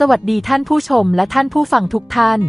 สวัสดีท่านผู้ชมและท่านผู้ฟังทุกท่าน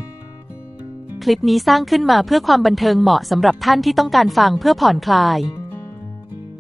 คลิปนี้สร้างขึ้นมาเพื่อความบันเทิงเหมาะสำหรับท่านที่ต้องการฟังเพื่อผ่อนคลาย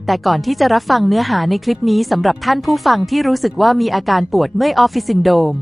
แต่ก่อนที่จะรับฟังเนื้อหาในคลิปนี้สำหรับท่านผู้ฟังที่รู้สึกว่ามีอาการปวดเมื่อยออฟฟิศซินโดม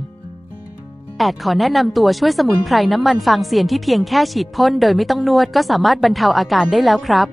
แอดขอแนะนำตัวช่วยสมุนไพรน้ำมันฟางเซียนที่เพียงแค่ฉีดพ่นโดยไม่ต้องนวดก็สามารถบรรเทาอาการได้แล้วครับ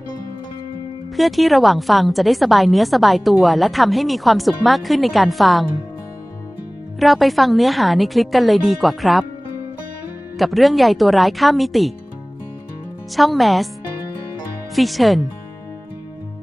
เพื่อที่ระหว่างฟังจะได้สบายเนื้อสบายตัว และทำให้มีความสุขมากขึ้นในการฟัง เราไปฟังเนื้อหาในคลิปกันเลยดีกว่าครับ กับเรื่องใยตัวร้ายข้ามมิติ ช่องแมสฟิชเชน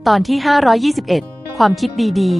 ตอนที่ 521 ความคิดดี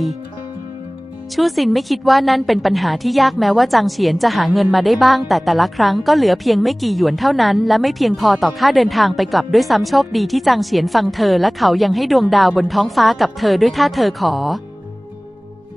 ๆ ชูซินไม่คิดว่านั่นเป็นปัญหาที่ยากแม้ว่าจางเฉียนจะหาเงินมาได้บ้าง แต่แต่ละครั้งก็เหลือเพียงไม่กี่หยวนเท่านั้น และไม่เพียงพอต่อค่าเดินทางไปกลับด้วยซ้ำโชคดีที่จางเฉียนฟังเธอ และเขายังให้ดวงดาวบนท้องฟ้ากับเธอด้วยถ้าเธอขอ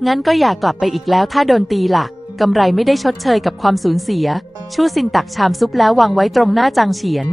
งั้นก็อย่ากกลับไปอีกแล้วถ้าโดนตีล่ะ กำไรไม่ได้ชดเชยกับความสูญเสีย ชูซินตักชามซุปแล้ววางไว้ตรงหน้าจางเฉียน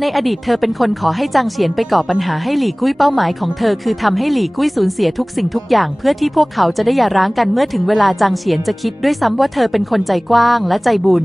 ในอดีตเธอเป็นคนขอให้จางเฉียนไปก่อปัญหาให้หลี่กุ้ยเป้าหมายของเธอคือทำให้หลี่กุ้ยสูญเสียทุกสิ่งทุกอย่าง เพื่อที่พวกเขาจะได้หย่าร้างกันเมื่อถึงเวลาจางเฉียนจะคิดด้วยซ้ำว่าเธอเป็นคนใจกว้างและใจบุญ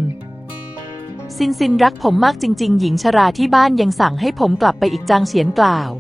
ซินซินรักผมมากจริง ๆ หญิงชราที่บ้านยังสั่งให้ผมกลับไปอีกจางเฉียนกล่าว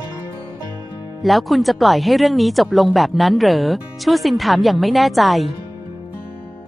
แล้วคุณจะปล่อยให้เรื่องนี้จบลงแบบนั้นเหรอ ชูซินถามอย่างไม่แน่ใจ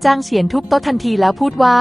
จางเฉียนทุบโต๊ะทันทีแล้วพูดว่า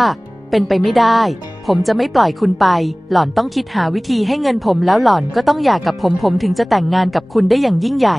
เป็นไปไม่ได้ ผมจะไม่ปล่อยคุณไป หล่อนต้องคิดหาวิธีให้เงินผมแล้วหล่อนก็ต้องหย่ากับผมผมถึงจะแต่งงานกับคุณได้อย่างยิ่งใหญ่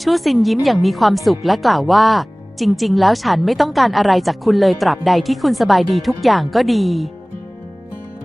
ชูซินยิ้มอย่างมีความสุขและกล่าวว่า จริง ๆ แล้วฉันไม่ต้องการอะไรจากคุณเลยตราบใดที่คุณสบายดีทุกอย่างก็ดี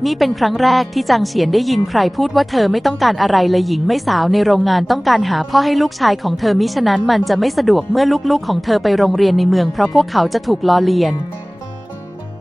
นี่เป็นครั้งแรกที่จางเฉียนได้ยินใครพูดว่าเธอไม่ต้องการอะไรเลยหญิงไม่สาวในโรงงานต้องการหาพ่อให้ลูกชายของเธอมิฉะนั้นมันจะไม่สะดวกเมื่อลูกๆของเธอไปโรงเรียนในเมืองเพราะพวกเขาจะถูกล้อเลียน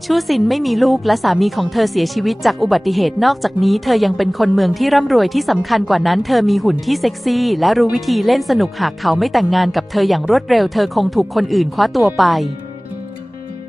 ชูซินไม่มีลูกและสามีของเธอเสียชีวิตจากอุบัติเหตุนอกจากนี้เธอยังเป็นคนเมืองที่ร่ำรวยที่สำคัญกว่านั้นเธอมีหุ่นที่เซ็กซี่และรู้วิธีเล่นสนุกหากเขาไม่แต่งงานกับเธออย่างรวดเร็วเธอคงถูกคนอื่นคว้าตัวไป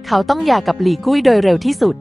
เขาต้องหย่ากับหลี่กุ้ยโดยเร็วที่สุด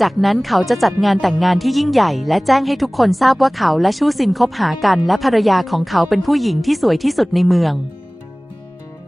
จากนั้นเขาจะจัดงานแต่งงานที่ยิ่งใหญ่และแจ้งให้ทุกคนทราบว่าเขาและชูซินคบหากัน และภรรยาของเขาเป็นผู้หญิงที่สวยที่สุดในเมือง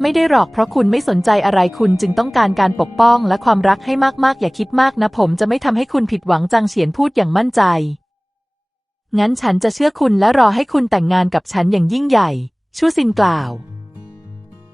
ไม่ได้หรอกเพราะคุณไม่สนใจอะไรคุณจึงต้องการการปกป้องและความรักให้มากๆ อย่าคิดมากนะผมจะไม่ทำให้คุณผิดหวังจางเฉียนพูดอย่างมั่นใจ งั้นฉันจะเชื่อคุณและรอให้คุณแต่งงานกับฉันอย่างยิ่งใหญ่ ชูซินกล่าว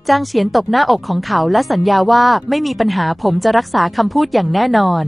จางเฉียนตบหน้าอกของเขาและสัญญาว่าไม่มีปัญหาผมจะรักษาคำพูดอย่างแน่นอน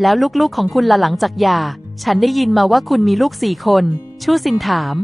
แล้วลูกๆของคุณละหลังจากหย่า ฉันได้ยินมาว่าคุณมีลูกสี่คน ชูซินถาม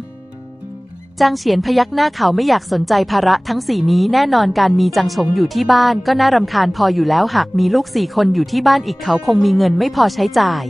จางเฉียนพยักหน้าเขาไม่อยากสนใจภาระทั้งสี่นี้แน่นอนการมีจางฉงอยู่ที่บ้านก็น่ารำคาญพออยู่แล้วหากมีลูกสี่คนอยู่ที่บ้านอีกเขาคงมีเงินไม่พอใช้จ่าย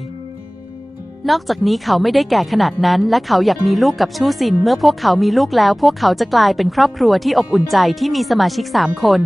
นอกจากนี้เขาไม่ได้แก่ขนาดนั้น และเขาอยากมีลูกกับชูซิน เมื่อพวกเขามีลูกแล้ว พวกเขาจะกลายเป็นครอบครัวที่อบอุ่นใจที่มีสมาชิกสามคน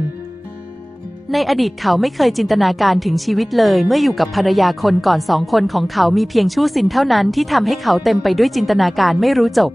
ในอดีตเขาไม่เคยจินตนาการถึงชีวิตเลยเมื่ออยู่กับภรรยาคนก่อนสองคนของเขามีเพียงชูซินเท่านั้นที่ทำให้เขาเต็มไปด้วยจินตนาการไม่รู้จบ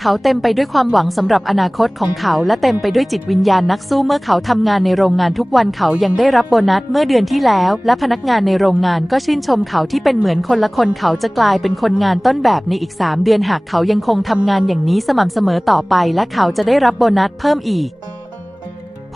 เขาเต็มไปด้วยความหวังสำหรับอนาคตของเขาและเต็มไปด้วยจิตวิญญาณนักสู้เมื่อเขาทำงานในโรงงานทุกวันเขายังได้รับโบนัสเมื่อเดือนที่แล้ว และพนักงานในโรงงานก็ชื่นชมเขาที่เป็นเหมือนคนละคนเขาจะกลายเป็นคนงานต้นแบบในอีก 3 เดือนหากเขายังคงทำงานอย่างนี้สม่ำเสมอต่อไป และเขาจะได้รับโบนัสเพิ่มอีก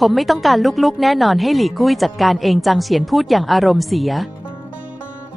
ผมไม่ต้องการลูกๆ แน่นอนให้หลี่กุ้ยจัดการเองจางเฉียนพูดอย่างอารมณ์เสีย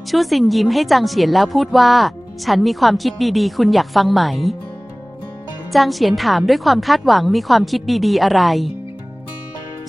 ชูซินยิ้มให้จางเฉียนแล้วพูดว่า ฉันมีความคิดดีๆ คุณอยากฟังไหม จางเฉียนถามด้วยความคาดหวังมีความคิดดีๆ อะไร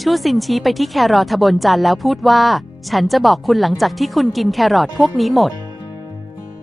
ชูซินชี้ไปที่แครอทบนจานแล้วพูดว่า ฉันจะบอกคุณหลังจากที่คุณกินแครอทพวกนี้หมด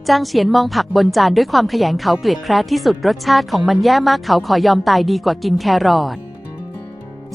จางเฉียนมองผักบนจานด้วยความขยงเขาเกลียดแคร์ที่สุดรสชาติของมันแย่มากเขาขอยอมตายดีกว่ากินแครอท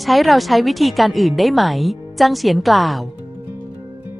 ใช้เราใช้วิธีการอื่นได้ไหมจางเฉียนกล่าว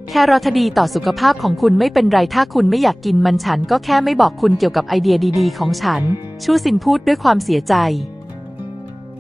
แครอทดีต่อสุขภาพของคุณไม่เป็นไรถ้าคุณไม่อยากกินมันฉันก็แค่ไม่บอกคุณเกี่ยวกับไอเดียดีๆ ของฉัน ชูซินพูดด้วยความเสียใจ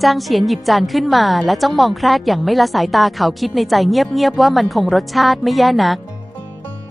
จางเฉียนหยิบจานขึ้นมาและจ้องมองแครดอย่างไม่ละสายตาเขาคิดในใจเงียบๆว่ามันคงรสชาติไม่แย่นัก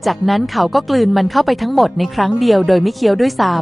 จากนั้นเขาก็กลืนมันเข้าไปทั้งหมดในครั้งเดียวโดยไม่เคี้ยวด้วยซ้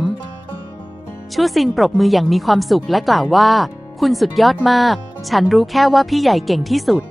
ำชูซินปรบมืออย่างมีความสุขและกล่าวว่า คุณสุดยอดมาก ฉันรู้แค่ว่าพี่ใหญ่เก่งที่สุด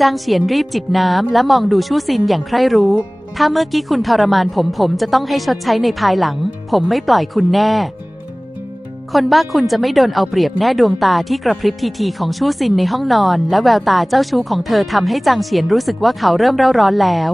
จางเฉียนรีบจิบน้ำและมองดูชูซินอย่างใคร่รู้ ถ้าเมื่อกี้คุณทรมานผมผมจะต้องให้ชดใช้ในภายหลัง ผมไม่ปล่อยคุณแน่ คนบ้าคุณจะไม่โดนเอาเปรียบแน่ดวงตาที่กระพริบทีๆของชู่ซินในห้องนอน และแววตาเจ้าชู้ของเธอทำให้จางเฉียนรู้สึกว่าเขาเริ่มเร่าร้อนแล้ว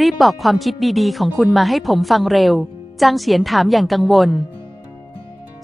รีบบอกความคิดดีๆ ของคุณมาให้ผมฟังเร็วจางเฉียนถามอย่างกังวล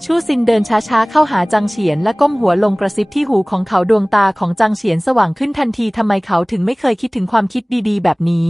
ชูซินเดินช้าๆเข้าหาจางเฉียนและก้มหัวลงกระซิบที่หูของเขาดวงตาของจางเฉียนสว่างขึ้นทันทีทำไมเขาถึงไม่เคยคิดถึงความคิดดีๆ แบบนี้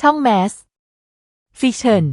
ช่องแมส ฟิเชน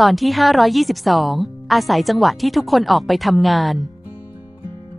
ตอนที่ 522 อาศัยจังหวะที่ทุกคนออกไปทำงาน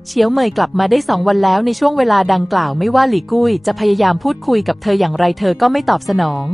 เฉียวเมยกลับมาได้สองวันแล้วในช่วงเวลาดังกล่าวไม่ว่าหลี่กุ้ยจะพยายามพูดคุยกับเธออย่างไรเธอก็ไม่ตอบสนอง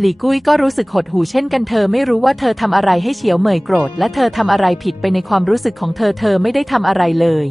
หลี่กุ้ยก็รู้สึกหดหู่เช่นกันเธอไม่รู้ว่าเธอทำอะไรให้เฉียวเหมยโกรธ และเธอทำอะไรผิดไปในความรู้สึกของเธอเธอไม่ได้ทำอะไรเลย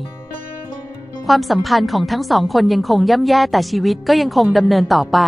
ความสัมพันธ์ของทั้งสองคนยังคงย่ำแย่แต่ชีวิตก็ยังคงดำเนินต่อไป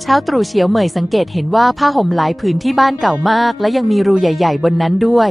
เช้าตรู่เฉียวเหมยสังเกตเห็นว่าผ้าห่มหลายผืนที่บ้านเก่ามาก และยังมีรูใหญ่ ๆ บนนั้นด้วย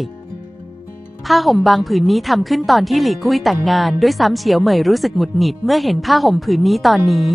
ผ้าห่มบางผืนนี้ทำขึ้นตอนที่หลี่กุ้ยแต่งงาน ด้วยซ้ำเฉียวเหมยรู้สึกหงุดหงิดเมื่อเห็นผ้าห่มผืนนี้ตอนนี้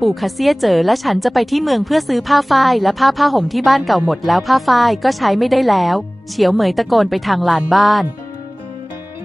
ปู่คาเซียเจอและฉันจะไปที่เมืองเพื่อซื้อผ้าฝ้ายและผ้าผ้าห่มที่บ้านเก่าหมดแล้วผ้าฝ้ายก็ใช้ไม่ได้แล้ว เฉียวเหมยตะโกนไปทางลานบ้าน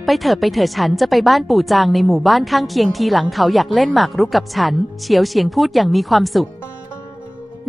ไปเถอะไปเถอะฉันจะไปบ้านปู่จางในหมู่บ้านข้างเคียงทีหลังเขาอยากเล่นหมากรุกกับฉัน เฉียวเฉียงพูดอย่างมีความสุข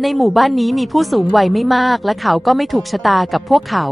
ในหมู่บ้านนี้มีผู้สูงวัยไม่มากและเขาก็ไม่ถูกชะตากับพวกเขา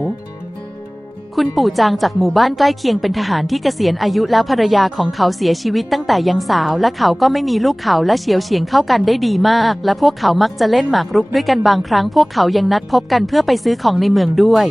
คุณปู่จางจากหมู่บ้านใกล้เคียงเป็นทหารที่เกษียณอายุแล้วภรรยาของเขาเสียชีวิตตั้งแต่ยังสาว และเขาก็ไม่มีลูกเขาและเฉียวเฉียงเข้ากันได้ดีมาก และพวกเขามักจะเล่นหมากรุกด้วยกันบางครั้ง พวกเขายังนัดพบกันเพื่อไปซื้อของในเมืองด้วย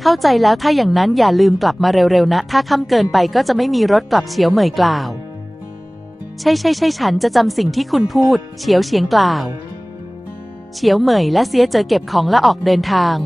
เข้าใจแล้วถ้าอย่างนั้นอย่าลืมกลับมาเร็วๆนะ ถ้าค่ำเกินไปก็จะไม่มีรถกลับเฉียวเหมยกล่าว ใช่ใช่ใช่ฉันจะจำสิ่งที่คุณพูด เฉียวเฉียงกล่าว เฉียวเหมยและเสียเจอเก็บของและออกเดินทาง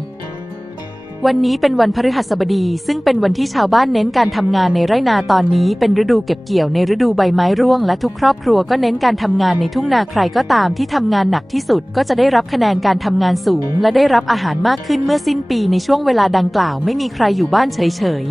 วันนี้เป็นวันพฤหัสบดี ซึ่งเป็นวันที่ชาวบ้านเน้นการทำงานในไร่นาตอนนี้ เป็นฤดูเก็บเกี่ยวในฤดูใบไม้ร่วง และทุกครอบครัวก็เน้นการทำงานในทุ่งนาใครก็ตามที่ทำงานหนักที่สุด ก็จะได้รับคะแนนการทำงานสูง และได้รับอาหารมากขึ้นเมื่อสิ้นปีในช่วงเวลาดังกล่าวไม่มีใครอยู่บ้านเฉย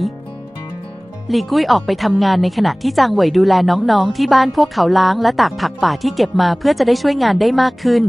ๆหลีกุ้ยออกไปทำงานในขณะที่จางเหวยดูแลน้องๆ ที่บ้านพวกเขาล้างและตากผักป่าที่เก็บมาเพื่อจะได้ช่วยงานได้มากขึ้น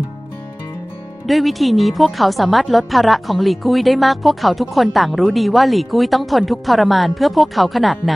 ด้วยวิธีนี้พวกเขาสามารถลดภาระของหลี่กุ้ยได้มากพวกเขาทุกคนต่างรู้ดีว่าหลี่กุ้ยต้องทนทุกทรมานเพื่อพวกเขาขนาดไหน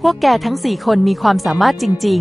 พวกแกทั้งสี่คนมีความสามารถจริง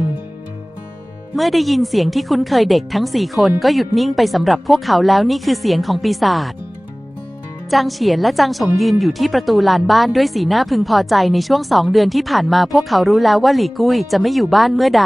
ๆ เมื่อได้ยินเสียงที่คุ้นเคยเด็กทั้งสี่คนก็หยุดนิ่งไปสำหรับพวกเขาแล้วนี่คือเสียงของปีศาจจางเฉียนและจางฉงยืนอยู่ที่ประตูลานบ้านด้วยสีหน้าพึงพอใจในช่วงสองเดือนที่ผ่านมาพวกเขารู้แล้วว่าหลี่กุ้ยจะไม่อยู่บ้านเมื่อใด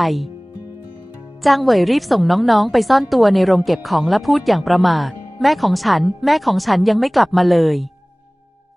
จางเหวยรีบส่งน้องๆ ไปซ่อนตัวในโรงเก็บของและพูดอย่างประมาทแม่ของฉัน แม่ของฉันยังไม่กลับมาเลย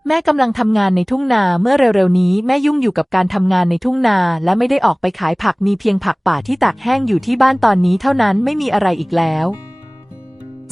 แม่กำลังทำงานในทุ่งนาเมื่อเร็วๆนี้แม่ยุ่งอยู่กับการทำงานในทุ่งนาและไม่ได้ออกไปขายผักมีเพียงผักป่าที่ตากแห้งอยู่ที่บ้านตอนนี้เท่านั้นไม่มีอะไรอีกแล้ว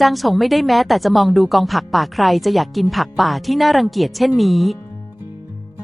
จางฉงไม่ได้แม้แต่จะมองดูกองผักป่าใครจะอยากกินผักป่าที่น่ารังเกียจเช่นนี้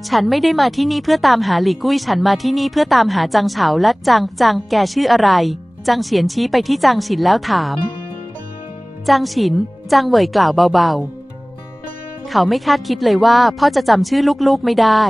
ฉันไม่ได้มาที่นี่เพื่อตามหาหลี่กุ้ยฉันมาที่นี่เพื่อตามหาจางเฉาและจางจางแกชื่ออะไร จางเฉียนชี้ไปที่จางฉินแล้วถาม จางฉิน จางเหวยกล่าวเบาๆ เขาไม่คาดคิดเลยว่าพ่อจะจำชื่อลูกๆไม่ได้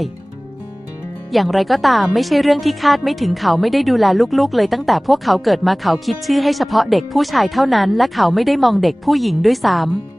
อย่างไรก็ตามไม่ใช่เรื่องที่คาดไม่ถึงเขาไม่ได้ดูแลลูกๆ เลยตั้งแต่พวกเขาเกิดมาเขาคิดชื่อให้เฉพาะเด็กผู้ชายเท่านั้น และเขาไม่ได้มองเด็กผู้หญิงด้วยซ้ำ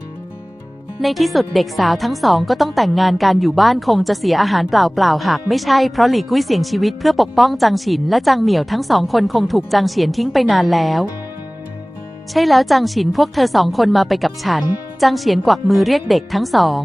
ในที่สุดเด็กสาวทั้งสองก็ต้องแต่งงานการอยู่บ้านคงจะเสียอาหารเปล่าๆหากไม่ใช่เพราะหลีกุ้ยเสี่ยงชีวิตเพื่อปกป้องจางฉินและจางเหมียวทั้งสองคนคงถูกจางเฉียนทิ้งไปนานแล้ว ใช่แล้วจางฉินพวกเธอสองคนมาไปกับฉันจางเฉียนกวักมือเรียกเด็กทั้งสอง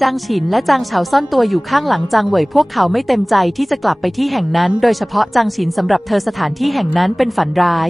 จางฉินและจางเฉาซ่อนตัวอยู่ข้างหลังจางเหวยพวกเขาไม่เต็มใจที่จะกลับไปที่แห่งนั้น โดยเฉพาะจางฉินสำหรับเธอสถานที่แห่งนั้นเป็นฝันร้าย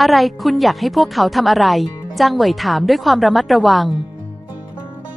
อะไรคุณอยากให้พวกเขาทำอะไร จางเหวยถามด้วยความระมัดระวัง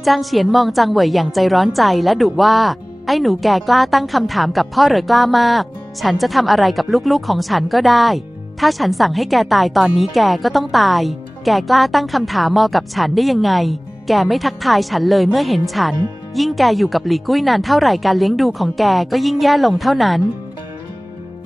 จางเฉียนมองจางเหวยอย่างใจร้อนใจและดุว่า ไอ้หนูแกกล้าตั้งคำถามกับพ่อเหรือกล้ามาก ฉันจะทำอะไรกับลูกๆของฉันก็ได้ ถ้าฉันสั่งให้แกตายตอนนี้แกก็ต้องตาย แกกล้าตั้งคำถามมอกับฉันได้ยังไง แกไม่ทักทายฉันเลยเมื่อเห็นฉัน ยิ่งแกอยู่กับหลี่กุ้ยนานเท่าไหร่การเลี้ยงดูของแกก็ยิ่งแย่ลงเท่านั้น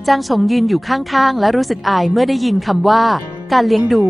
จางชงยืนอยู่ข้างๆ และรู้สึกอายเมื่อได้ยินคำว่า การเลี้ยงดู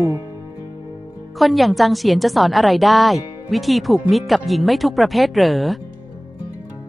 คนอย่างจางเฉียนจะสอนอะไรได้ วิธีผูกมิตรกับหญิงไม่ทุกประเภทเหรอ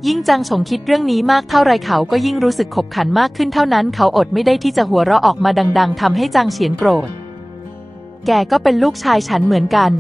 ยิ่งจางฉงคิดเรื่องนี้มากเท่าไรเขาก็ยิ่งรู้สึกขบขันมากขึ้นเท่านั้น เขาอดไม่ได้ที่จะหัวเราะออกมาดัง ๆทำให้จางเฉียนโกรธ แกก็เป็นลูกชายฉันเหมือนกัน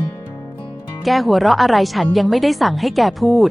แกหัวเราะอะไรฉันยังไม่ได้สั่งให้แกพูด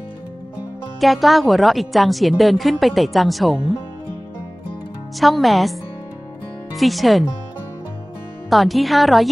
แกกล้าหัวเราะอีกจางเฉียนเดินขึ้นไปเตะจางฉง ช่องแมสฟิชเชนตอนที่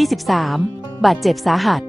523 บาดเจ็บสาหัส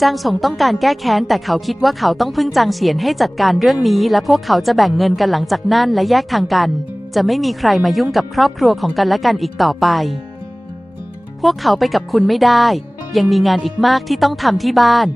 จางฉงต้องการแก้แค้นแต่เขาคิดว่าเขาต้องพึ่งจางเฉียนให้จัดการเรื่องนี้ และพวกเขาจะแบ่งเงินกันหลังจากนั้นและแยกทางกัน จะไม่มีใครมายุ่งกับครอบครัวของกันและกันอีกต่อไป พวกเขาไปกับคุณไม่ได้ ยังมีงานอีกมากที่ต้องทำที่บ้าน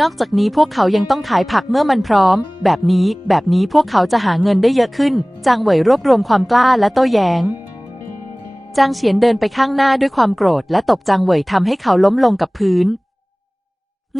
นอกจากนี้พวกเขายังต้องขายผักเมื่อมันพร้อม แบบนี้แบบนี้พวกเขาจะหาเงินได้เยอะขึ้น จางเหวยรวบรวมความกล้าและโต้แย้ง จางเฉียนเดินไปข้างหน้าด้วยความโกรธและตบจางเหวยทำให้เขาล้มลงกับพื้น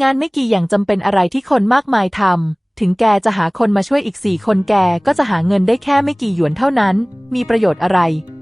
งานไม่กี่อย่างจำเป็นอะไรที่คนมากมายทำถึงแกจะหาคนมาช่วยอีกสี่คนแกก็จะหาเงินได้แค่ไม่กี่หยวนเท่านั้น มีประโยชน์อะไร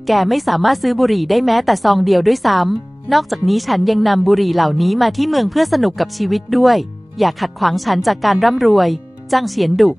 แกไม่สามารถซื้อบุหรี่ได้แม้แต่ซองเดียวด้วยซ้ำนอกจากนี้ฉันยังนำบุหรี่เหล่านี้มาที่เมืองเพื่อสนุกกับชีวิตด้วย อย่าขัดขวางฉันจากการร่ำรวยจ้างเฉียนดุ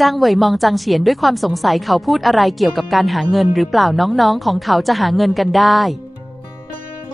จางเหวยมองจางเฉียนด้วยความสงสัยเขาพูดอะไรเกี่ยวกับการหาเงินหรือเปล่าน้องๆ ของเขาจะหาเงินกันได้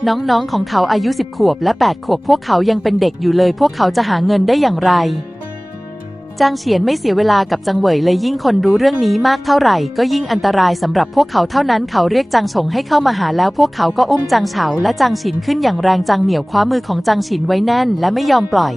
น้องๆ ของเขาอายุสิบขวบและแปดขวบพวกเขายังเป็นเด็กอยู่เลย พวกเขาจะหาเงินได้อย่างไรจางเฉียนไม่เสียเวลากับจังเหวยเลยยิ่งคนรู้เรื่องนี้มากเท่าไหร่ ก็ยิ่งอันตรายสำหรับพวกเขาเท่านั้นเขาเรียกจางฉงให้เข้ามาหาแล้วพวกเขาก็อุ้มจางเฉาและจางฉินขึ้นอย่างแรงจางเหนียวคว้ามือของจางฉินไว้แน่นและไม่ยอมปล่อย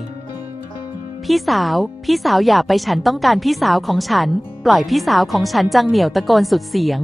พี่สาว พี่สาวอย่าไปฉันต้องการพี่สาวของฉัน ปล่อยพี่สาวของฉันจางเหนียวตะโกนสุดเสียง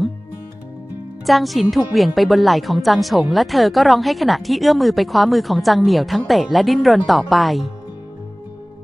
จางฉินถูกเหวี่ยงไปบนไหล่ของจางฉงและเธอก็ร้องให้ขณะที่เอื้อมมือไปคว้ามือของจางเหนียวทั้งเตะและดิ้นรนต่อไป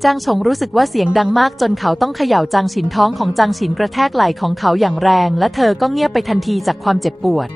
จางฉงรู้สึกว่าเสียงดังมากจนเขาต้องเขย่าจางฉินท้องของจางฉินกระแทกไหล่ของเขาอย่างแรง และเธอก็เงียบไปทันทีจากความเจ็บปวด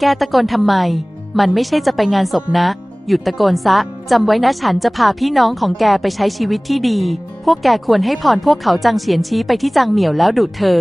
แกตะโกนทำไม มันไม่ใช่จะไปงานศพนะ หยุดตะโกนซะ จำไว้นะฉันจะพาพี่น้องของแกไปใช้ชีวิตที่ดี พวกแกควรให้พรพวกเขาจางเฉียนชี้ไปที่จางเหนียวแล้วดุเธอ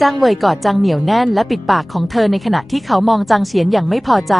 จางเวยกอดจางเหนียวแน่นและปิดปากของเธอในขณะที่เขามองจางเฉียนอย่างไม่พอใจ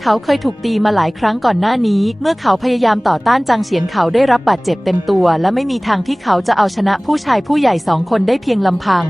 เขาเคยถูกตีมาหลายครั้งก่อนหน้านี้ เมื่อเขาพยายามต่อต้านจางเฉียนเขาได้รับบาดเจ็บเต็มตัว และไม่มีทางที่เขาจะเอาชนะผู้ชายผู้ใหญ่สองคนได้เพียงลำพัง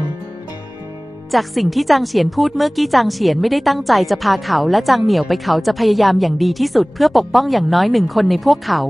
จากสิ่งที่จางเฉียนพูดเมื่อกี้จางเฉียนไม่ได้ตั้งใจจะพาเขาและจางเหนียวไปเขาจะพยายามอย่างดีที่สุดเพื่อปกป้องอย่างน้อยหนึ่งคนในพวกเขา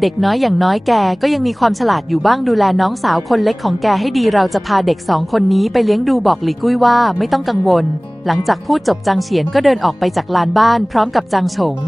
เด็กน้อยอย่างน้อยแกก็ยังมีความฉลาดอยู่บ้างดูแลน้องสาวคนเล็กของแกให้ดีเราจะพาเด็กสองคนนี้ไปเลี้ยงดูบอกหลีกุ้ยว่าไม่ต้องกังวล หลังจากพูดจบจางเฉียนก็เดินออกไปจากลานบ้านพร้อมกับจางฉง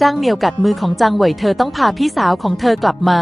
จางเหมียวกัดมือของจางเหวยเธอต้องพาพี่สาวของเธอกลับมา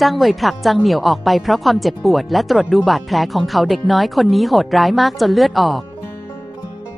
จางเวยผลักจางเหมียวออกไปเพราะความเจ็บปวดและตรวจดูบาดแผลของเขาเด็กน้อยคนนี้โหดร้ายมากจนเลือดออก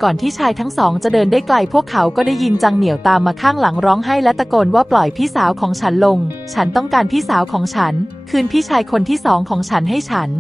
ก่อนที่ชายทั้งสองจะเดินได้ไกลพวกเขาก็ได้ยินจางเหนียวตามมาข้างหลังร้องไห้และตะโกนว่าปล่อยพี่สาวของฉันลง ฉันต้องการพี่สาวของฉัน คืนพี่ชายคนที่สองของฉันให้ฉัน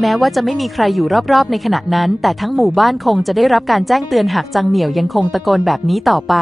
แม้ว่าจะไม่มีใครอยู่รอบๆ ในขณะนั้น แต่ทั้งหมู่บ้านคงจะได้รับการแจ้งเตือนหากจางเหนียวยังคงตะโกนแบบนี้ต่อไป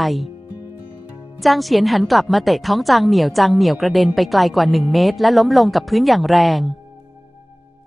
จางเฉียนหันกลับมาเตะท้องจางเหนียวจางเหนียวกระเด็นไปไกลกว่าหนึ่งเมตร และล้มลงกับพื้นอย่างแรง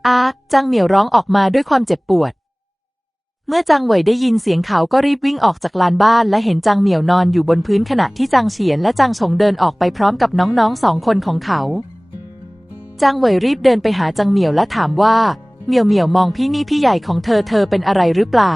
อาจางเหนียวร้องออกมาด้วยความเจ็บปวด เมื่อจางเหวยได้ยินเสียงเขาก็รีบวิ่งออกจากลานบ้าน และเห็นจางเหนียวนอนอยู่บนพื้นขณะที่จางเฉียนและจางฉงเดินออกไปพร้อมกับน้องๆสองคนของเขาจางเหวยรีบเดินไปหาจางเหมียวและถามว่าเหมียวเหมียวมองพี่นี่พี่ใหญ่ของเธอเธอเป็นอะไรหรือเปล่า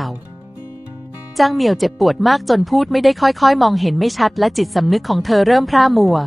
จางเหมียวเจ็บปวดมากจนพูดไม่ได้ค่อยๆ มองเห็นไม่ชัดและจิตสำนึกของเธอเริ่มพร่ามัว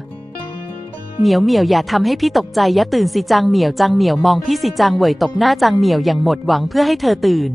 เหมียวเหมียวอย่าทำให้พี่ตกใจยะตื่นสิจางเหมียวจางเหมียวมองพี่สิจางเหวยตบหน้าจางเหมียวอย่างหมดหวังเพื่อให้เธอตื่น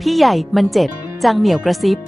พี่ใหญ่มันเจ็บจางเหมียวกระซิบ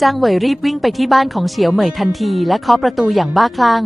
จางเหวยรีบวิ่งไปที่บ้านของเฉียวเหมยทันทีและเคาะประตูอย่างบ้าคลั่ง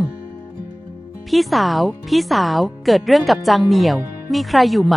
พี่สาว พี่สาว เกิดเรื่องกับจางเหมียว มีใครอยู่ไหม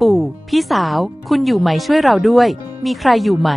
ปู่ พี่สาว คุณอยู่ไหมช่วยเราด้วย มีใครอยู่ไหม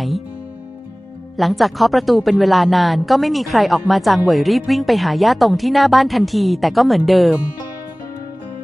หลังจากเคาะประตูเป็นเวลานานก็ไม่มีใครออกมาจางเหวยรีบวิ่งไปหาย่าตรงที่หน้าบ้านทันทีแต่ก็เหมือนเดิม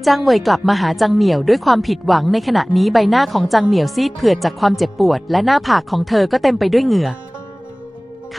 จางเหวยกลับมาหาจางเหมียวด้วยความผิดหวังในขณะนี้ใบหน้าของจางเหมียวซีดเผือดจากความเจ็บปวด และหน้าผากของเธอก็เต็มไปด้วยเหงื่อ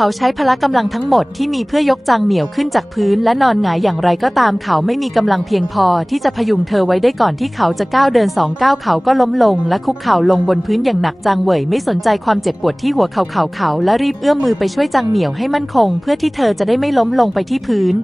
เขาใช้พละกำลังทั้งหมดที่มีเพื่อยกจางเหมียวขึ้นจากพื้นและนอนหงายอย่างไรก็ตามเขาไม่มีกำลังเพียงพอที่จะพยุงเธอไว้ได้ก่อนที่เขาจะก้าวเดินสองก้าวเขาก็ล้มลงและคุกเข่าลงบนพื้นอย่างหนักจางเหวยไม่สนใจความเจ็บปวดที่หัวเข่าเขาเขาและรีบเอื้อมมือไปช่วยจางเหมียวให้มั่นคง เพื่อที่เธอจะได้ไม่ล้มลงไปที่พื้น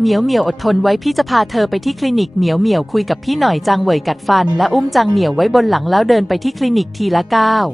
เหมียวเหมียวอดทนไว้พี่จะพาเธอไปที่คลินิกเหมียวเหมียวคุยกับพี่หน่อยจางเหวยกัดฟัน และอุ้มจางเหมียวไว้บนหลังแล้วเดินไปที่คลินิกทีละก้าว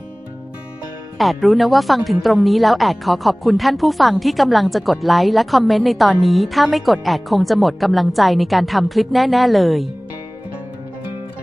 แอดรู้นะว่าฟังถึงตรงนี้แล้วแอดขอขอบคุณท่านผู้ฟังที่กำลังจะกดไลค์และคอมเมนต์ในตอนนี้ ถ้าไม่กดแอดคงจะหมดกำลังใจในการทำคลิปแน่ ๆ เลย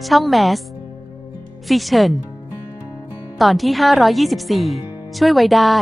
ช่อง Mass Fiction ตอนที่ 524 ช่วยไว้ได้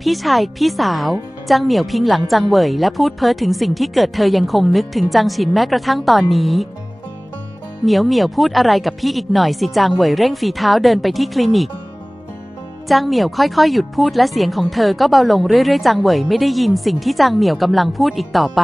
พี่ชาย พี่สาว จังเหมียวพิงหลังจังเหวยและพูดเพ้อถึงสิ่งที่เกิดเธอยังคงนึกถึงจังฉินแม้กระทั่งตอนนี้เหมียวเหมียวพูดอะไรกับพี่อีกหน่อยสิจางเหวยเร่งฝีเท้าเดินไปที่คลินิก จางเหมียวค่อยๆ หยุดพูดและเสียงของเธอก็เบาลงเรื่อยๆ จางเหวยไม่ได้ยินสิ่งที่จางเหมียวกำลังพูดอีกต่อไป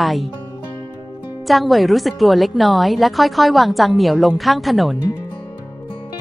จางเหวยรู้สึกกลัวเล็กน้อย และค่อยๆ วางจางเหมียวลงข้างถนน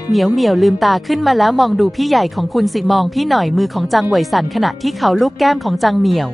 เหมียวเหมียวลืมตาขึ้นมาแล้วมองดูพี่ใหญ่ของคุณสิมองพี่หน่อยมือของจางเหวยสั่นขณะที่เขาลูบแก้มของจางเหมียว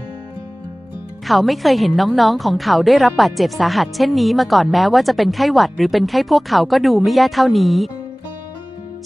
เขาไม่เคยเห็นน้องๆของเขาได้รับบาดเจ็บสาหัสเช่นนี้มาก่อนแม้ว่าจะเป็นไข้หวัดหรือเป็นไข้พวกเขาก็ดูไม่แย่เท่านี้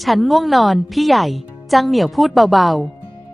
ฉันง่วงนอน พี่ใหญ่ จางเหมียวพูดเบา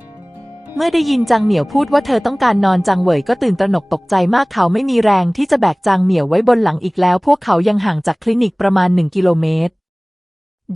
ๆ เมื่อได้ยินจางเหมียวพูดว่าเธอต้องการนอนจางเหวยก็ตื่นตระหนกตกใจมากเขาไม่มีแรงที่จะแบกจางเหมียวไว้บนหลังอีกแล้ว พวกเขายังห่างจากคลินิกประมาณหนึ่งกิโลเมตร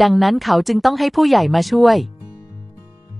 ดังนั้นเขาจึงต้องให้ผู้ใหญ่มาช่วย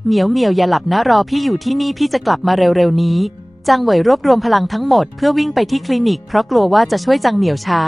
เหมียวเหมียวอย่าหลับนะรอพี่อยู่ที่นี่พี่จะกลับมาเร็วๆนี้จางเหวยรวบรวมพลังทั้งหมดเพื่อวิ่งไปที่คลินิกเพราะกลัวว่าจะช่วยจางเหมียวช้า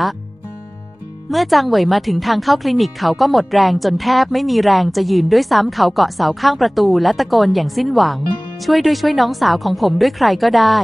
เมื่อจางเหวยมาถึงทางเข้าคลินิกเขาก็หมดแรงจนแทบไม่มีแรงจะยืนด้วยซ้ำเขาเกาะเสาข้างประตูและตะโกนอย่างสิ้นหวัง ช่วยด้วยช่วยน้องสาวของผมด้วยใครก็ได้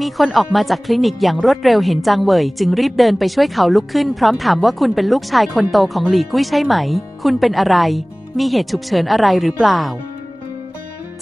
มีคนออกมาจากคลินิกอย่างรวดเร็วเห็นจางเหวยจึงรีบเดินไปช่วยเขาลุกขึ้น พร้อมถามว่าคุณเป็นลูกชายคนโตของหลี่กุ้ยใช่ไหม คุณเป็นอะไร มีเหตุฉุกเฉินอะไรหรือเปล่า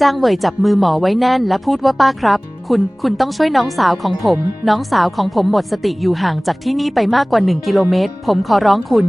จางเหวยจับมือหมอไว้แน่นและพูดว่าป้าครับ คุณ คุณต้องช่วยน้องสาวของผม น้องสาวของผมหมดสติอยู่ห่างจากที่นี่ไปมากกว่าหนึ่งกิโลเมตร ผมขอร้องคุณ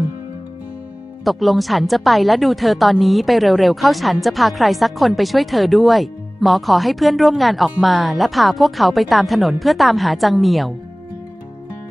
ตกลงฉันจะไปและดูเธอตอนนี้ไปเร็วๆ เข้าฉันจะพาใครสักคนไปช่วยเธอด้วย หมอขอให้เพื่อนร่วมงานออกมา และพาพวกเขาไปตามถนนเพื่อตามหาจังเหมียว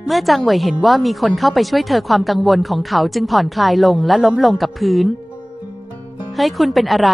เมื่อจังเหวยเห็นว่ามีคนเข้าไปช่วยเธอความกังวลของเขาจึงผ่อนคลายลงและล้มลงกับพื้น เฮ้ยคุณเป็นอะไร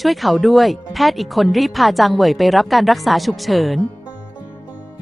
ช่วยเขาด้วย แพทย์อีกคนรีบพาจางเหวยไปรับการรักษาฉุกเฉิน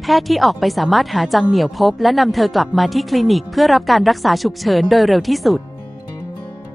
แพทย์ที่ออกไปสามารถหาจังเหนียวพบ และนำเธอกลับมาที่คลินิกเพื่อรับการรักษาฉุกเฉินโดยเร็วที่สุด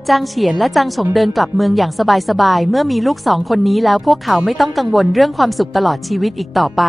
จางเฉียนและจางฉงเดินกลับเมืองอย่างสบายๆ เมื่อมีลูกสองคนนี้แล้วพวกเขาไม่ต้องกังวลเรื่องความสุขตลอดชีวิตอีกต่อไป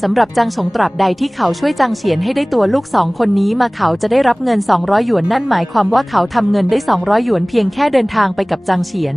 สำหรับจางฉงตราบใดที่เขาช่วยจางเฉียนให้ได้ตัวลูกสองคนนี้มาเขาจะได้รับเงิน 200 หยวนนั่นหมายความว่าเขาทำเงินได้ 200 หยวนเพียงแค่เดินทางไปกับจางเฉียน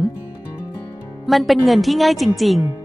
มันเป็นเงินที่ง่ายจริง ๆ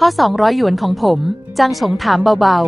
พ่อ200หยวนของผมจางฉงถามเบา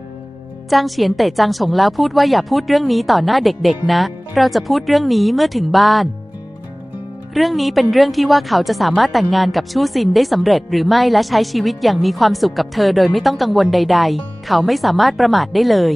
ๆจางเฉียนเตะจางฉงแล้วพูดว่าอย่าพูดเรื่องนี้ต่อหน้าเด็กๆนะ เราจะพูดเรื่องนี้เมื่อถึงบ้าน เรื่องนี้เป็นเรื่องที่ว่าเขาจะสามารถแต่งงานกับชู่ซินได้สำเร็จหรือไม่และใช้ชีวิตอย่างมีความสุขกับเธอโดยไม่ต้องกังวลใด ๆ เขาไม่สามารถประมาทได้เลย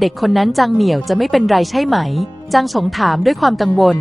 เด็กคนนั้นจางเหมียวจะไม่เป็นไรใช่ไหมจางฉงถามด้วยความกังวล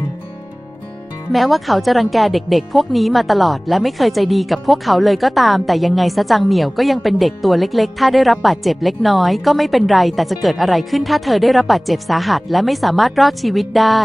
แม้ว่าเขาจะรังแกเด็กๆ พวกนี้มาตลอดและไม่เคยใจดีกับพวกเขาเลยก็ตาม แต่ยังไงซะจางเหมียวก็ยังเป็นเด็กตัวเล็กๆ ถ้าได้รับบาดเจ็บเล็กน้อย ก็ไม่เป็นไร แต่จะเกิดอะไรขึ้นถ้าเธอได้รับบาดเจ็บสาหัส และไม่สามารถรอดชีวิตได้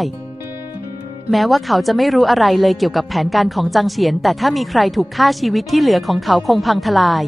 แม้ว่าเขาจะไม่รู้อะไรเลยเกี่ยวกับแผนการของจางเฉียน แต่ถ้ามีใครถูกฆ่าชีวิตที่เหลือของเขาคงพังทลาย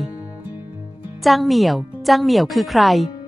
จางเหมียวจางเหมียวคือใคร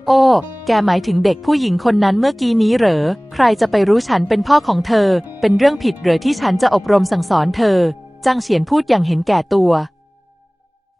โอ้ แกหมายถึงเด็กผู้หญิงคนนั้นเมื่อกี้นี้เหรอ ใครจะไปรู้ฉันเป็นพ่อของเธอ เป็นเรื่องผิดเหรอที่ฉันจะอบรมสั่งสอนเธอจางเฉียนพูดอย่างเห็นแก่ตัว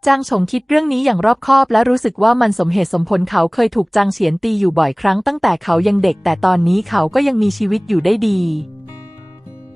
จางฉงคิดเรื่องนี้อย่างรอบคอบ และรู้สึกว่ามันสมเหตุสมผลเขาเคยถูกจางเฉียนตีอยู่บ่อยครั้งตั้งแต่เขายังเด็ก แต่ตอนนี้เขาก็ยังมีชีวิตอยู่ได้ดี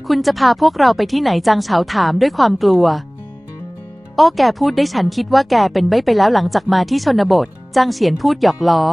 คุณจะพาพวกเราไปที่ไหนจางเฉาถามด้วยความกลัว โอ้แกพูดได้ฉันคิดว่าแกเป็นใบไปแล้วหลังจากมาที่ชนบทจางเฉียนพูดหยอกล้อ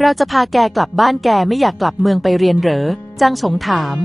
เราจะพาแกกลับบ้านแกไม่อยากกลับเมืองไปเรียนเหรอจางฉงถาม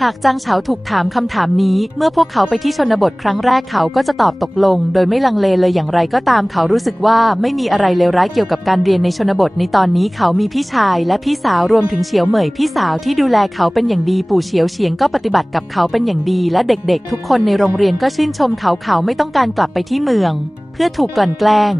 หากจางเฉาถูกถามคำถามนี้ เมื่อพวกเขาไปที่ชนบทครั้งแรกเขาก็จะตอบตกลง โดยไม่ลังเลเลยอย่างไรก็ตามเขารู้สึกว่าไม่มีอะไรเลวร้ายเกี่ยวกับการเรียนในชนบทในตอนนี้เขามีพี่ชายและพี่สาวรวมถึงเฉียวเหมยพี่สาวที่ดูแลเขาเป็นอย่างดีปู่เฉียวเฉียงก็ปฏิบัติกับเขาเป็นอย่างดี และเด็กๆ ทุกคนในโรงเรียนก็ชื่นชมเขาเขาไม่ต้องการกลับไปที่เมือง เพื่อถูกกลั่นแกล้ง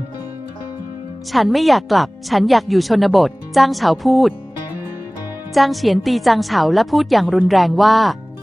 ฉันไม่อยากกลับ ฉันอยากอยู่ชนบท จ้างเฉาพูดจางเฉียนตีจางเฉาและพูดอย่างรุนแรงว่า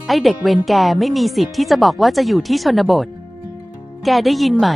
ไอเด็กเวนแกไม่มีสิทธิ์ที่จะบอกว่าจะอยู่ที่ชนบท แกได้ยินไหม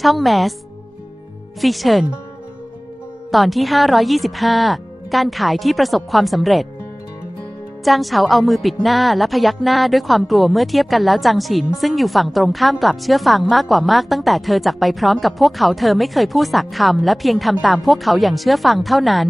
ช่องแมส ฟิชเชนตอนที่ 525 การขายที่ประสบความสำเร็จ จางเฉาเอามือปิดหน้าและพยักหน้าด้วยความกลัวเมื่อเทียบกันแล้วจางฉิน ซึ่งอยู่ฝั่งตรงข้ามกลับเชื่อฟังมากกว่ามากตั้งแต่เธอจากไปพร้อมกับพวกเขาเธอไม่เคยพูดสักคำและเพียงทำตามพวกเขาอย่างเชื่อฟังเท่านั้น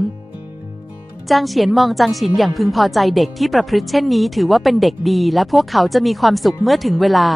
จางเฉียนมองจางฉินอย่างพึงพอใจเด็กที่ประพฤติเช่นนี้ถือว่าเป็นเด็กดีและพวกเขาจะมีความสุขเมื่อถึงเวลา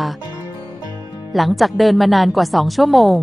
หลังจากเดินมานานกว่าสองชั่วโมง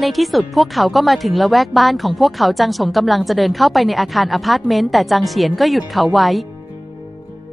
ในที่สุดพวกเขาก็มาถึงละแวกบ้านของพวกเขาจางฉงกำลังจะเดินเข้าไปในอาคารอพาร์ตเมนต์แต่จางเฉียนก็หยุดเขาไว้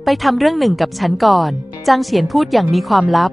ไปทำเรื่องหนึ่งกับฉันก่อน จางเฉียนพูดอย่างมีความลับ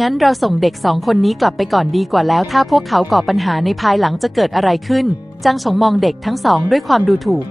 งั้นเราส่งเด็กสองคนนี้กลับไปก่อนดีกว่าแล้ว ถ้าพวกเขาก่อปัญหาในภายหลังจะเกิดอะไรขึ้น จางฉงมองเด็กทั้งสองด้วยความดูถูก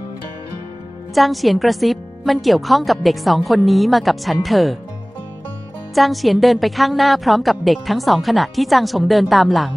จางเฉียนกระซิบ มันเกี่ยวข้องกับเด็กสองคนนี้มากับฉันเถอะ จางเฉียนเดินไปข้างหน้าพร้อมกับเด็กทั้งสองขณะที่จางฉงเดินตามหลัง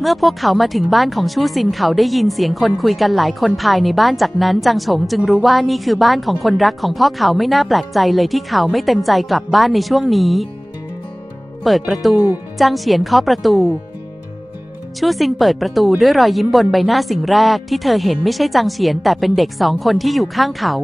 เมื่อพวกเขามาถึงบ้านของชู่ซินเขาได้ยินเสียงคนคุยกันหลายคนภายในบ้านจากนั้นจางฉงจึงรู้ว่านี่คือบ้านของคนรักของพ่อเขาไม่น่าแปลกใจเลยที่เขาไม่เต็มใจกลับบ้านในช่วงนี้ เปิดประตูจางเฉียนเคาะประตู ชู่ซินเปิดประตูด้วยรอยยิ้มบนใบหน้าสิ่งแรกที่เธอเห็นไม่ใช่จางเฉียนแต่เป็นเด็กสองคนที่อยู่ข้างเขา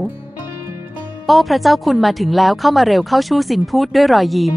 โอ้พระเจ้าคุณมาถึงแล้วเข้ามาเร็วเข้าชู่ซินพูดด้วยรอยยิ้ม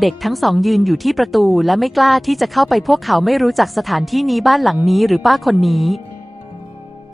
เด็กทั้งสองยืนอยู่ที่ประตูและไม่กล้าที่จะเข้าไปพวกเขาไม่รู้จักสถานที่นี้บ้านหลังนี้หรือป้าคนนี้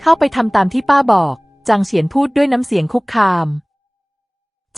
เข้าไปทำตามที่ป้าบอก จางเฉียนพูดด้วยน้ำเสียงคุกคาม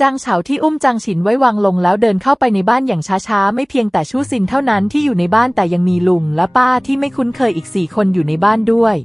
จางเฉาที่อุ้มจางฉินไว้วางลงแล้วเดินเข้าไปในบ้านอย่างช้าๆ ไม่เพียงแต่ชู่ซินเท่านั้นที่อยู่ในบ้านแต่ยังมีลุงและป้าที่ไม่คุ้นเคยอีกสี่คนอยู่ในบ้านด้วย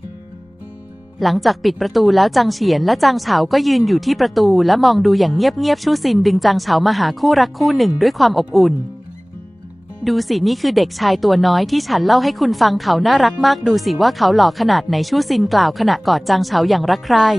หลังจากปิดประตูแล้วจางเฉียนและจางเฉาก็ยืนอยู่ที่ประตูและมองดูอย่างเงียบๆชูซินดึงจางเฉามาหาคู่รักคู่หนึ่งด้วยความอบอุ่น ดูสินี่คือเด็กชายตัวน้อยที่ฉันเล่าให้คุณฟังเขาน่ารักมากดูสิว่าเขาหล่อขนาดไหนชูซินกล่าวขณะกอดจางเฉาอย่างรักใคร่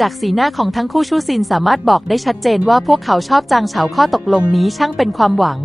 จากสีหน้าของทั้งคู่ชูซินสามารถบอกได้ชัดเจนว่าพวกเขาชอบจางเฉาข้อตกลงนี้ช่างเป็นความหวัง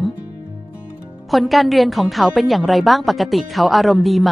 ผลการเรียนของเขาเป็นอย่างไรบ้างปกติเขาอารมณ์ดีไหม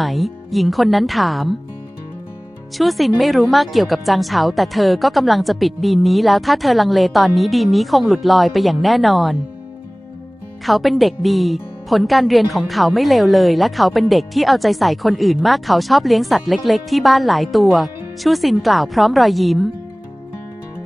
หญิงคนนั้นถาม ชู่ซินไม่รู้มากเกี่ยวกับจางเฉาแต่เธอก็กำลังจะปิดดีนนี้แล้วถ้าเธอลังเลตอนนี้ดีนนี้คงหลุดลอยไปอย่างแน่นอน เขาเป็นเด็กดี ผลการเรียนของเขาไม่เลวเลย และเขาเป็นเด็กที่เอาใจใส่คนอื่นมากเขาชอบเลี้ยงสัตว์เล็ก ๆ ที่บ้านหลายตัว ชู่ซินกล่าวพร้อมรอยยิ้ม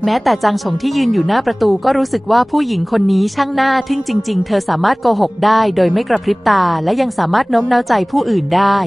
แม้แต่จางฉงที่ยืนอยู่หน้าประตูก็รู้สึกว่าผู้หญิงคนนี้ช่างหน้าทึ่งจริง ๆ เธอสามารถโกหกได้โดยไม่กระพริบตาและยังสามารถโน้มน้าวใจผู้อื่นได้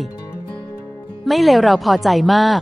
ไม่เลวเราพอใจมาก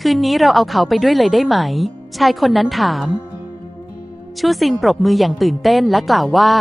คืนนี้เราเอาเขาไปด้วยเลยได้ไหม ชายคนนั้นถาม ชูซินปรบมืออย่างตื่นเต้นและกล่าวว่า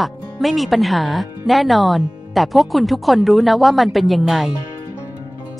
ไม่มีปัญหา แน่นอน แต่พวกคุณทุกคนรู้นะว่ามันเป็นยังไง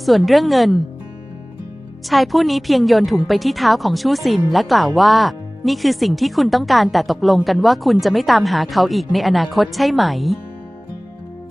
ส่วนเรื่องเงิน ชายผู้นี้เพียงโยนถุงไปที่เท้าของชูซินและกล่าวว่า นี่คือสิ่งที่คุณต้องการแต่ตกลงกันว่าคุณจะไม่ตามหาเขาอีกในอนาคตใช่ไหม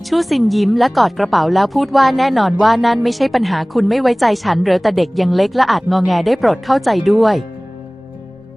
ชูซินยิ้มและกอดกระเป๋าแล้วพูดว่าแน่นอนว่านั่นไม่ใช่ปัญหาคุณไม่ไว้ใจฉันหรือแต่เด็กยังเล็กและอาจงอแงได้โปรดเข้าใจด้วย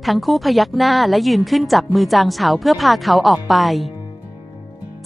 ทั้งคู่พยักหน้าและยืนขึ้นจับมือจางเฉาเพื่อพาเขาออกไป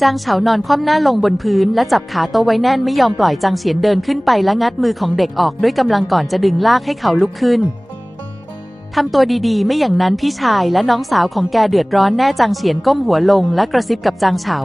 จางเฉานอนคว่ำหน้าลงบนพื้นและจับขาโตไว้แน่นไม่ยอมปล่อยจางเฉียนเดินขึ้นไปและงัดมือของเด็กออกด้วยกำลังก่อนจะดึงลากให้เขาลุกขึ้นทำตัวดีๆ ไม่อย่างนั้นพี่ชายและน้องสาวของแกเดือดร้อนแน่จางเฉียนก้มหัวลงและกระซิบกับจางเฉา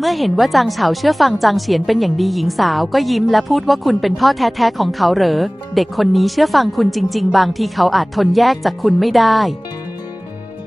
เมื่อเห็นว่าจางเฉาเชื่อฟังจางเฉียนเป็นอย่างดีหญิงสาวก็ยิ้มและพูดว่าคุณเป็นพ่อแท้ๆของเขาเหรอ เด็กคนนี้เชื่อฟังคุณจริง ๆ บางทีเขาอาจทนแยกจากคุณไม่ได้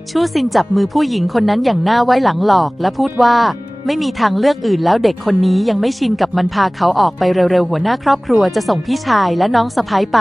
ชู่ซินจับมือผู้หญิงคนนั้นอย่างหน้าไว้หลังหลอกและพูดว่า ไม่มีทางเลือกอื่นแล้วเด็กคนนี้ยังไม่ชินกับมันพาเขาออกไปเร็วๆหัวหน้าครอบครัวจะส่งพี่ชายและน้องสะพ้ายไป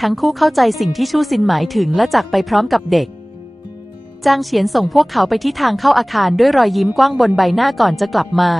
ทั้งคู่เข้าใจสิ่งที่ชู่ซินหมายถึงและจากไปพร้อมกับเด็ก จางเฉียนส่งพวกเขาไปที่ทางเข้าอาคารด้วยรอยยิ้มกว้างบนใบหน้าก่อนจะกลับมา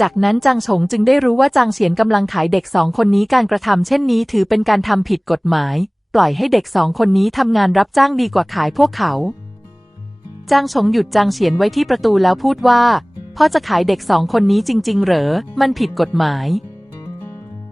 จากนั้นจางฉงจึงได้รู้ว่าจางเฉียนกำลังขายเด็กสองคนนี้การกระทำเช่นนี้ถือเป็นการทำผิดกฎหมาย ปล่อยให้เด็กสองคนนี้ทำงานรับจ้างดีกว่าขายพวกเขาจางฉงหยุดจางเฉียนไว้ที่ประตูแล้วพูดว่าพ่อจะขายเด็กสองคนนี้จริง ๆ เหรอ มันผิดกฎหมาย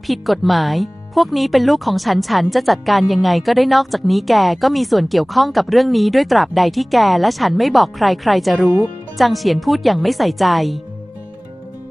ผิดกฎหมาย พวกนี้เป็นลูกของฉันฉันจะจัดการยังไงก็ได้นอกจากนี้แกก็มีส่วนเกี่ยวข้องกับเรื่องนี้ด้วยตราบใดที่แกและฉันไม่บอกใครใครจะรู้ จางเฉียนพูดอย่างไม่ใส่ใจ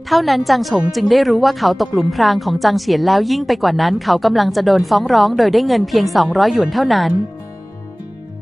เท่านั้นจางฉงจึงได้รู้ว่าเขาตกหลุมพรางของจางเฉียนแล้วยิ่งไปกว่านั้น เขากำลังจะโดนฟ้องร้องโดยได้เงินเพียง 200 หยวนเท่านั้น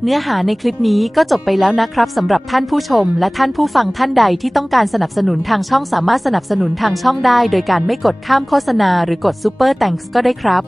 เนื้อหาในคลิปนี้ก็จบไปแล้วนะครับสำหรับท่านผู้ชม และท่านผู้ฟังท่านใดที่ต้องการสนับสนุนทางช่องสามารถสนับสนุนทางช่องได้ โดยการไม่กดข้ามโฆษณาหรือกดซูเปอร์แตงส์ก็ได้ครับ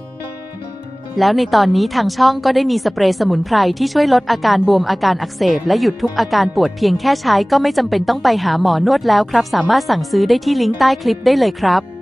แล้วในตอนนี้ทางช่องก็ได้มีสเปรย์สมุนไพรที่ช่วยลดอาการบวมอาการอักเสบ และหยุดทุกอาการปวดเพียงแค่ใช้ก็ไม่จำเป็นต้องไปหาหมอนวดแล้วครับ สามารถสั่งซื้อได้ที่ลิงก์ใต้คลิปได้เลยครับ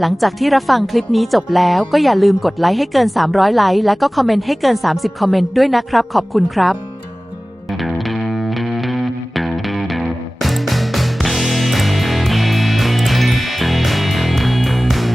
หลังจากที่รับฟังคลิปนี้จบแล้วก็อย่าลืมกดไลค์ให้เกิน 300 ไลค์และก็คอมเมนต์ให้เกิน 30 คอมเมนต์ด้วยนะครับ ขอบคุณครับ